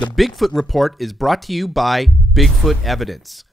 The Bigfoot Report is brought to you by Bigfoot Evidence,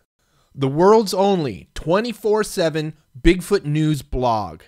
the world's only 24 7 Bigfoot news blog.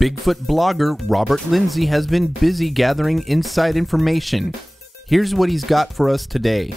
Bigfoot blogger Robert Lindsay has been busy gathering inside information. Here's what he's got for us today.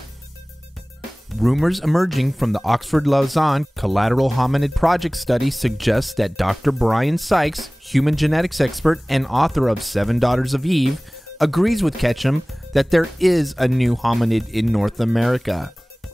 Rumors emerging from the Oxford Lausanne Collateral Hominid Project study suggest that Dr. Brian Sykes, human genetics expert and author of Seven Daughters of Eve, agrees with Ketchum that there is a new hominid in North America.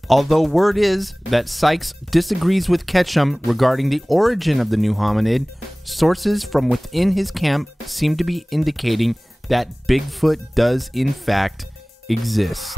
Although word is that Sykes disagrees with Ketchum regarding the origin of the new hominid, sources from within his camp seem to be indicating that Bigfoot does in fact exist.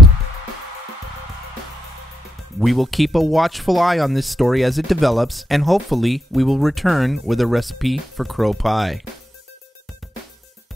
We will keep a watchful eye on this story as it develops, and hopefully, we will return with a recipe for crow pie.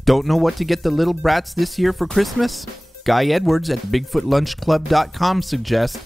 Don't know what to get the little brats this year for Christmas? Guy Edwards at BigfootLunchClub.com suggests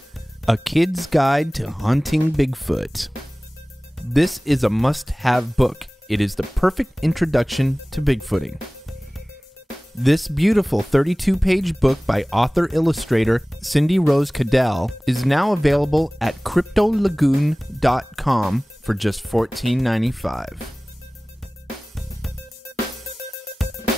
a kid's guide to hunting Bigfoot. This is a must have book. It is the perfect introduction to Bigfooting. This beautiful 32 page book by author illustrator Cindy Rose Cadell is now available at CryptoLagoon.com for just $14.95.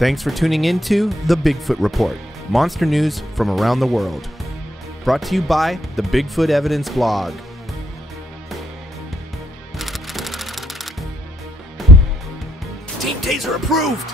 Thanks for tuning into the Bigfoot Report, monster news from around the world. Brought to you by the Bigfoot Evidence blog. Team Tazer approved!